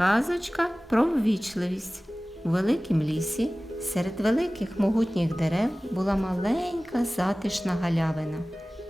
Казочка про ввічливість. У великім лісі серед великих могутніх дерев була маленька затишна галявина.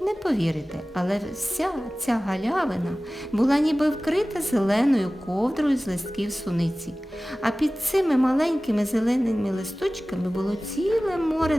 Не повірите, але вся ця галявина була ніби вкрита зеленою ковдрою з листків суниці. А під цими маленькими зеленими листочками було ціле море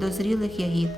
дозрілих ягід.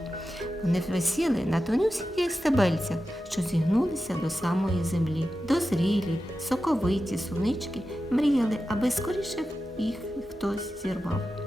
Вони висіли на тонюсіньких стебельцях, що зігнулися до самої землі. Дозрілі, соковиті сунички мріяли, аби скоріше їх хтось зірвав.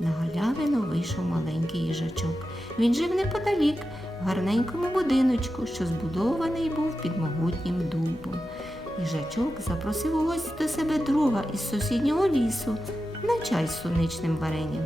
На галявину вийшов маленький їжачок. Він жив неподалік, в гарненькому будиночку, що збудований був під могутнім дубом. Їжачок запросив у гості до себе друга із сусіднього лісу на чай з суничним варенням.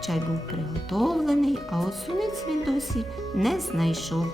Чай був приготовлений, а от суниць він досі не знайшов,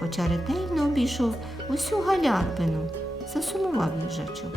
хоча ретельно обійшов усю галявину. Засумував їжачок.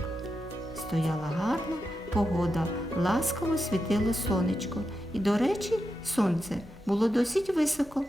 Стояла гарна погода, ласкаво світило сонечко, і, до речі, сонце було досить високо,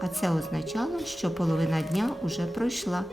а це означало, що половина дня уже пройшла.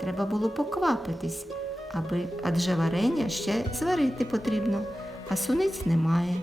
Треба було поквапитись, аби, адже варення ще зварити потрібно, а суниць немає.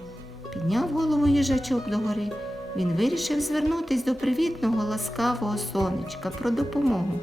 Підняв голову їжачок догори. Він вирішив звернутись до привітного ласкавого сонечка про допомогу.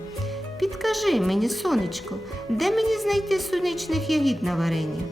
Підкажи мені, сонечко, де мені знайти сонячних ягід на варення?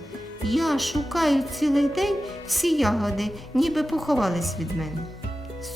Я шукаю цілий день всі ягоди, ніби поховались від мене.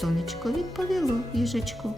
Сонечко відповіло їжачку.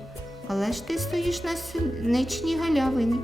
Але ж ти стоїш на суничній галявині.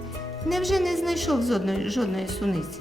Невже не знайшов жодної, жодної суниці?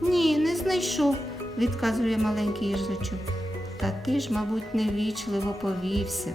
Ні, не знайшов, відказує маленький їжачок. Та ти ж, мабуть, невічливо повівся.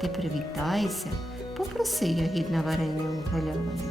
Ти привітайся, попроси ягід на варення у галявині.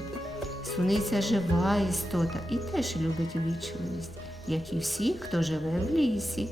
Суниця жива істота і теж любить вічливість, як і всі, хто живе в лісі.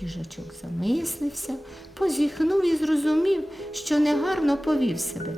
Їжачок замислився, позіхнув і зрозумів, що негарно повів себе.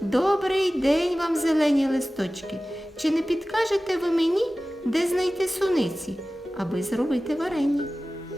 Добрий день вам, зелені листочки. Чи не підкажете ви мені, де знайти суниці, аби зробити варення?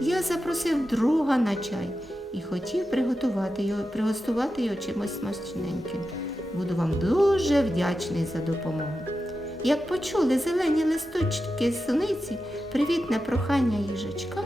Я запросив друга на чай і хотів приготувати його, пригостувати його чимось смачненьким. Буду вам дуже вдячний за допомогу. Як почули зелені листочки суниці, привітне прохання їжачка,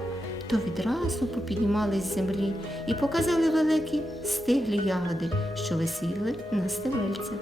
то відразу попіднімались з землі і показали великі стиглі ягоди, що висіли на стебельцях.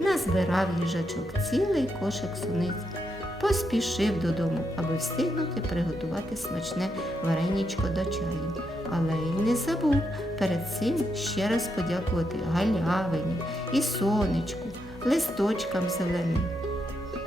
Назбирав їжачок цілий кошик суниць, поспішив додому, аби встигнути приготувати смачне варенічко до чаю. Але й не забув перед цим ще раз подякувати галявині і сонечку, листочкам зеленим.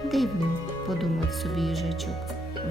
Дивно, подумав собі їжачок.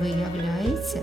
Виявляється,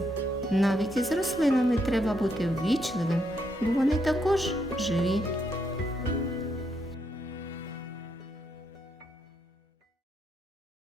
навіть із рослинами треба бути ввічливим, бо вони також живі.